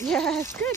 Yes, good.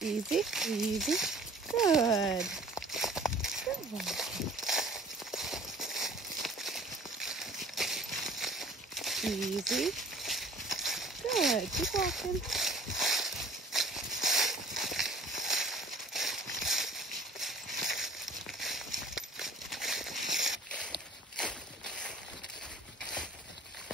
Easy, easy. Good. Easy. Good. Keep walking.